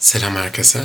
Selam herkese.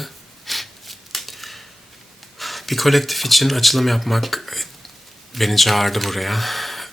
Bir kolektif için açılım yapmak beni çağırdı buraya.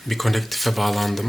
Bir kolektife bağlandım.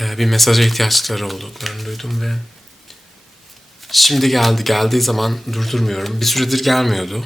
Ee, bir mesaja ihtiyaçları olduklarını duydum ve şimdi geldi. Geldiği zaman durdurmuyorum. Bir süredir gelmiyordu.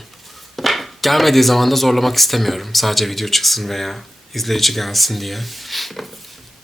Gelmediği zaman da zorlamak istemiyorum. Sadece video çıksın veya izleyici gelsin diye.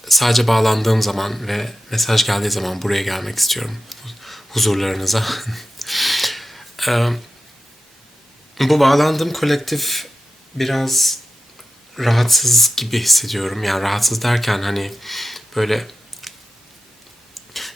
Sadece bağlandığım zaman ve mesaj geldiği zaman buraya gelmek istiyorum. Huzurlarınıza. Ee, Bu bağlandığım kolektif biraz rahatsız gibi hissediyorum. Yani rahatsız derken hani böyle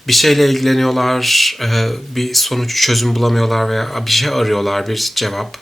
bir şeyle ilgileniyorlar, e, bir sonuç çözüm bulamıyorlar veya bir şey arıyorlar, bir cevap.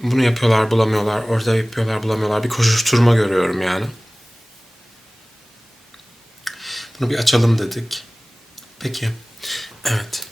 Bunu yapıyorlar, bulamıyorlar, orada yapıyorlar, bulamıyorlar. Bir koşuşturma görüyorum yani. Bunu bir açalım dedik. Peki. Evet.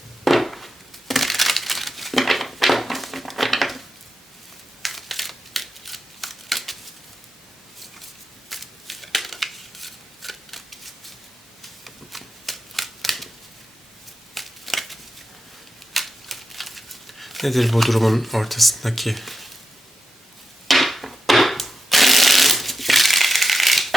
Nedir bu durumun ortasındaki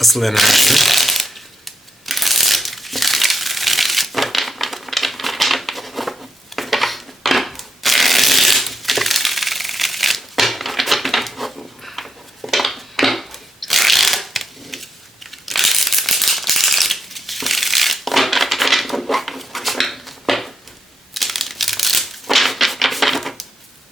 asıl enerji?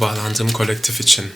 Bağlandığım kolektif için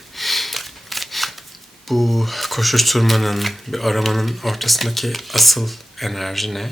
bu koşuşturmanın, bir aramanın ortasındaki asıl enerji ne?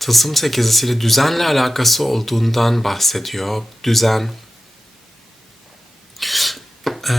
Tılsım sekizisiyle düzenle alakası olduğundan bahsediyor. Düzen Ee,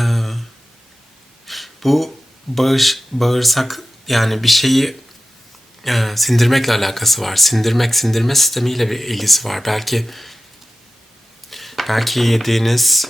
bu bağış, bağırsak yani bir şeyi e, sindirmekle alakası var. Sindirmek, sindirme sistemiyle bir ilgisi var. Belki belki yediğiniz,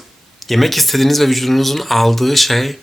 yemek istediğiniz ve vücudunuzun aldığı şey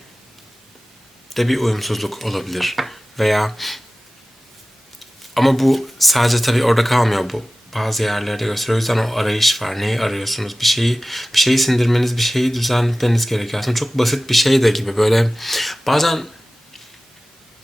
de bir uyumsuzluk olabilir. Veya ama bu sadece tabii orada kalmıyor bu. Bazı yerlerde gösteriyor. O yüzden o arayış var. Neyi arıyorsunuz? Bir şeyi bir şeyi sindirmeniz, bir şeyi düzenlemeniz gerekiyor. Aslında çok basit bir şey de gibi. Böyle bazen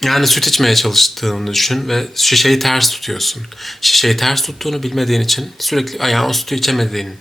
yani süt içmeye çalıştığını düşün ve şişeyi ters tutuyorsun. Şişeyi ters tuttuğunu bilmediğin için sürekli ayağın sütü içemediğin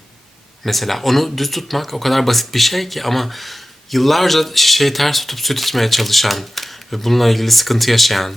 Mesela onu düz tutmak o kadar basit bir şey ki ama yıllarca şişeyi ters tutup süt içmeye çalışan ve bununla ilgili sıkıntı yaşayan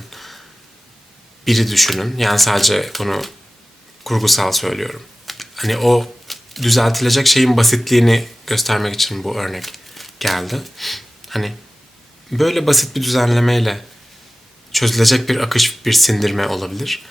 biri düşünün. Yani sadece bunu kurgusal söylüyorum. Hani o düzeltilecek şeyin basitliğini göstermek için bu örnek geldi. Hani böyle basit bir düzenlemeyle çözülecek bir akış, bir sindirme olabilir.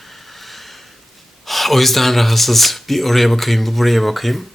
O yüzden rahatsız. Bir oraya bakayım, bir buraya bakayım.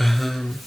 Um,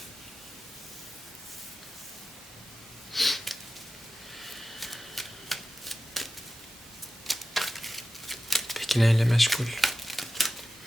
peki neyle meşgul?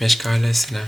Meşgalesine.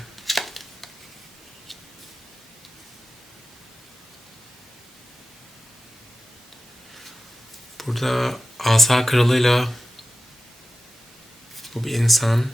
Burada asa kralıyla bu bir insan.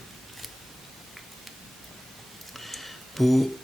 Bu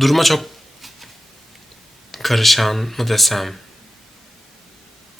duruma çok karışan mı desem.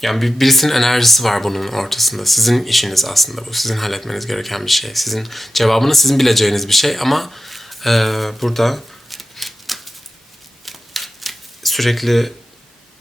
Yani bir, birisinin enerjisi var bunun ortasında. Sizin işiniz aslında bu. Sizin halletmeniz gereken bir şey. Sizin cevabını sizin bileceğiniz bir şey ama e, burada sürekli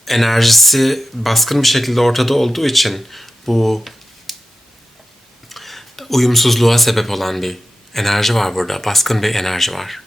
enerjisi baskın bir şekilde ortada olduğu için bu uyumsuzluğa sebep olan bir enerji var burada. Baskın bir enerji var.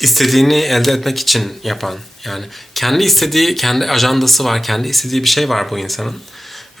İstediğini elde etmek için yapan yani kendi istediği kendi ajandası var kendi istediği bir şey var bu insanın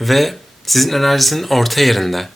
ve sizin enerjisinin orta yerinde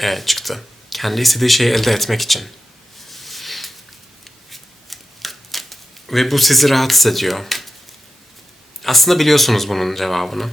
e, çıktı. Kendi istediği şeyi elde etmek için. Ve bu sizi rahatsız ediyor. Aslında biliyorsunuz bunun cevabını.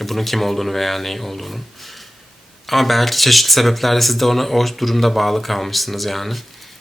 E, Bunun kim olduğunu veya ne olduğunu. Ama belki çeşitli sebeplerle siz de ona o durumda bağlı kalmışsınız yani.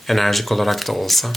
Enerjik olarak da olsa.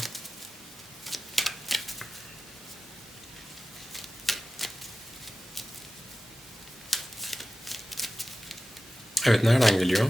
Evet nereden geliyor?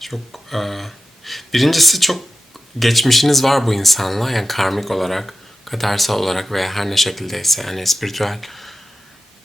Çok birincisi çok geçmişiniz var bu insanla yani karmik olarak, kadersel olarak veya her ne şekildeyse yani spiritüel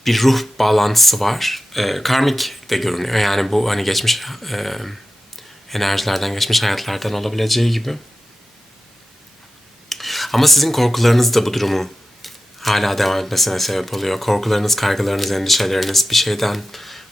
bir ruh bağlantısı var. E, karmik de görünüyor. Yani bu hani geçmiş e, enerjilerden, geçmiş hayatlardan olabileceği gibi. Ama sizin korkularınız da bu durumu hala devam etmesine sebep oluyor. Korkularınız, kaygılarınız, endişeleriniz, bir şeyden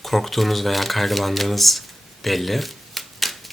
korktuğunuz veya kaygılandığınız belli.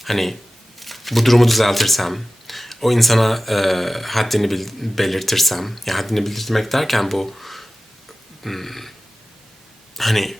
Hani bu durumu düzeltirsem, o insana e, haddini bil- belirtirsem, ya haddini belirtmek derken bu hmm, hani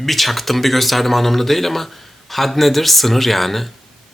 bir çaktım bir gösterdim anlamında değil ama had nedir? Sınır yani.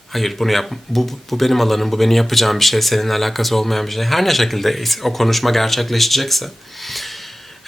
Hayır bunu yap. Bu, bu benim alanım, bu benim yapacağım bir şey, seninle alakası olmayan bir şey. Her ne şekilde o konuşma gerçekleşecekse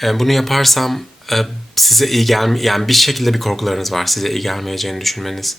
e, bunu yaparsam e, size iyi gelme yani bir şekilde bir korkularınız var size iyi gelmeyeceğini düşünmeniz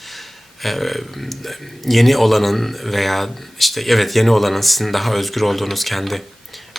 yeni olanın veya işte evet yeni olanın sizin daha özgür olduğunuz kendi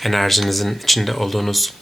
enerjinizin içinde olduğunuz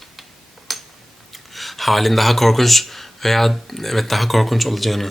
halin daha korkunç veya evet daha korkunç olacağını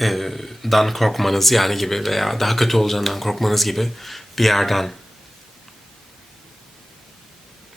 e, dan korkmanız yani gibi veya daha kötü olacağından korkmanız gibi bir yerden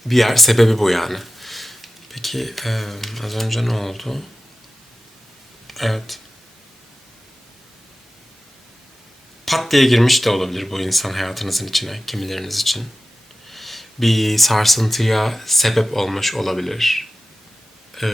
bir yer sebebi bu yani. Peki e, az önce ne oldu? Evet. Pat diye girmiş de olabilir bu insan hayatınızın içine kimileriniz için. Bir sarsıntıya sebep olmuş olabilir. Ee,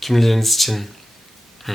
kimileriniz için Hı.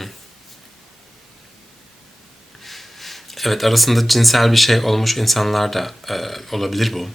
Evet arasında cinsel bir şey olmuş insanlar da e, olabilir bu.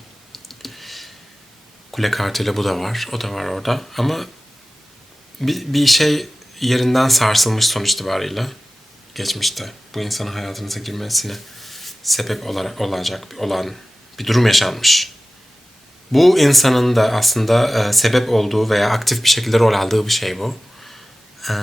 Kule kartıyla bu da var. O da var orada. Ama bir, bir şey yerinden sarsılmış sonuç itibariyle geçmişte bu insanın hayatınıza girmesine sebep olarak olacak olan bir durum yaşanmış. Bu insanın da aslında e, sebep olduğu veya aktif bir şekilde rol aldığı bir şey bu. E,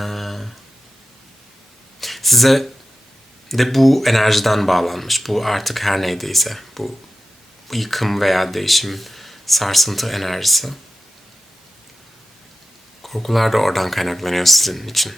size de bu enerjiden bağlanmış. Bu artık her neydiyse. Bu, bu yıkım veya değişim, sarsıntı enerjisi. Korkular da oradan kaynaklanıyor sizin için.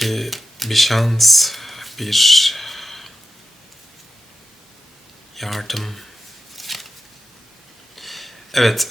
Peki bir şans, bir yardım. Evet,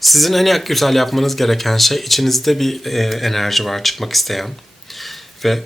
sizin en güzel yapmanız gereken şey içinizde bir e, enerji var çıkmak isteyen ve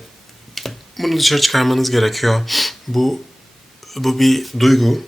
bunu dışarı çıkarmanız gerekiyor. Bu bu bir duygu.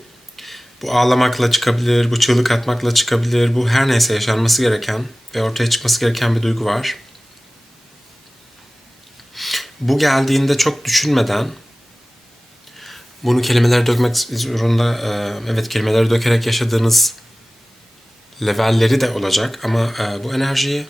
Bu ağlamakla çıkabilir, bu çığlık atmakla çıkabilir. Bu her neyse yaşanması gereken ve ortaya çıkması gereken bir duygu var. Bu geldiğinde çok düşünmeden bunu kelimelere dökmek zorunda, e, evet kelimeleri dökerek yaşadığınız levelleri de olacak ama e, bu enerjiyi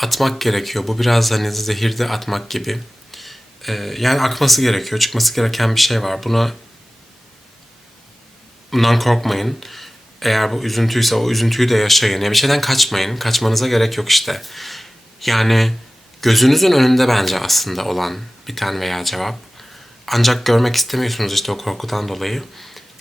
atmak gerekiyor. Bu biraz hani zehirde atmak gibi. E, yani akması gerekiyor. Çıkması gereken bir şey var. Buna bundan korkmayın. Eğer bu üzüntüyse o üzüntüyü de yaşayın. Ya bir şeyden kaçmayın. Kaçmanıza gerek yok işte. Yani gözünüzün önünde bence aslında olan biten veya cevap. Ancak görmek istemiyorsunuz işte o korkudan dolayı.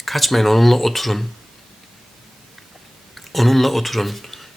Kaçmayın onunla oturun. Onunla oturun.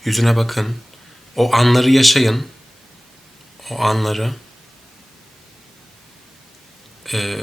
Yüzüne bakın. O anları yaşayın. O anları. Ee,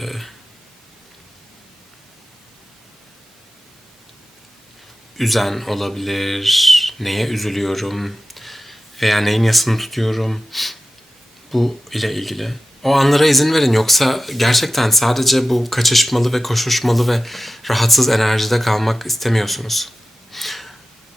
üzen olabilir. Neye üzülüyorum? Veya neyin yasını tutuyorum? Bu ile ilgili. O anlara izin verin yoksa gerçekten sadece bu kaçışmalı ve koşuşmalı ve rahatsız enerjide kalmak istemiyorsunuz.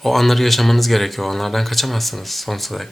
O anları yaşamanız gerekiyor. Onlardan kaçamazsınız sonsuza dek.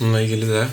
Bununla ilgili de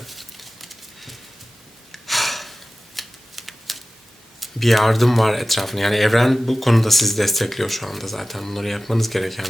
bir yardım var etrafında. Yani evren bu konuda sizi destekliyor şu anda zaten. Bunları yapmanız gereken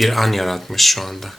bir an yaratmış şu anda.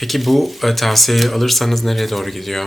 Peki bu e, tavsiyeyi alırsanız nereye doğru gidiyor?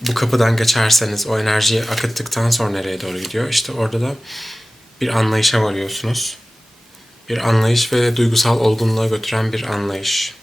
Bu kapıdan geçerseniz o enerjiyi akıttıktan sonra nereye doğru gidiyor? İşte orada da bir anlayışa varıyorsunuz. Bir anlayış ve duygusal olgunluğa götüren bir anlayış.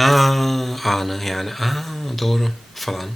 Aa, anı yani. Aa, doğru falan.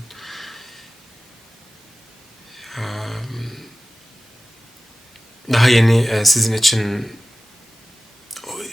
Daha yeni sizin için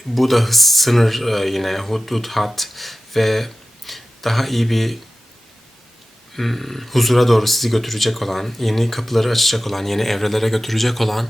bu da sınır yine hudut hat ve daha iyi bir hmm, huzura doğru sizi götürecek olan, yeni kapıları açacak olan, yeni evrelere götürecek olan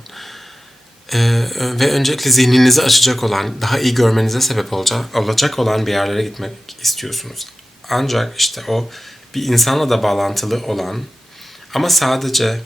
e, ve öncelikle zihninizi açacak olan, daha iyi görmenize sebep olacak, olacak olan bir yerlere gitmek istiyorsunuz. Ancak işte o bir insanla da bağlantılı olan ama sadece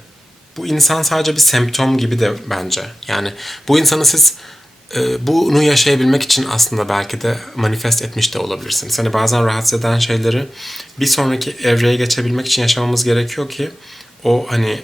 bu insan sadece bir semptom gibi de bence. Yani bu insanı siz e, bunu yaşayabilmek için aslında belki de manifest etmiş de olabilirsiniz. Hani bazen rahatsız eden şeyleri bir sonraki evreye geçebilmek için yaşamamız gerekiyor ki o hani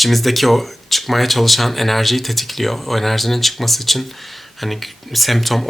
içimizdeki o çıkmaya çalışan enerjiyi tetikliyor. O enerjinin çıkması için hani semptom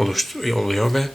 oluyor ve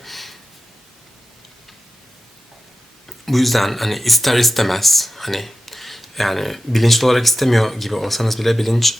bu yüzden hani ister istemez hani yani bilinçli olarak istemiyor gibi olsanız bile bilinç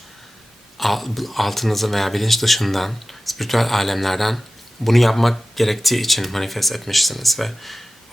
altınızı veya bilinç dışından spiritüel alemlerden bunu yapmak gerektiği için manifest etmişsiniz ve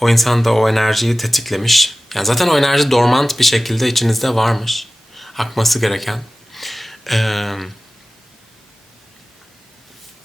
o insan da o enerjiyi tetiklemiş. Yani zaten o enerji dormant bir şekilde içinizde varmış. Akması gereken. Ee,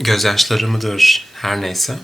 gözyaşları her neyse.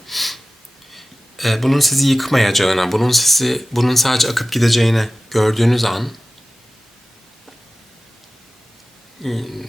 Ee, bunun sizi yıkmayacağına, bunun sizi bunun sadece akıp gideceğini gördüğünüz an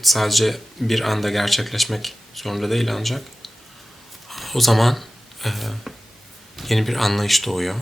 sadece bir anda gerçekleşmek zorunda değil ancak o zaman e, yeni bir anlayış doğuyor.